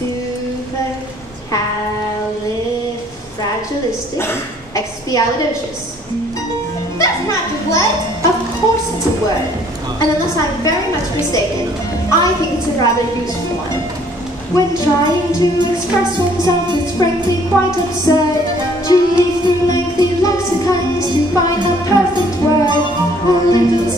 supercalifragilistic expialidocious. That's not a word. Of course it's a word. And unless I'm very much mistaken, I think it's a rather useful one. When trying to express oneself, it's frankly quite absurd to leave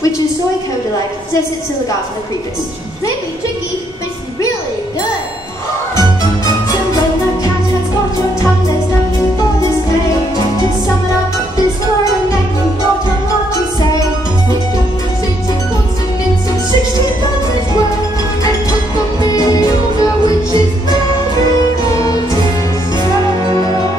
which is soy codalike, zesitsilogophyla creepus. Maybe.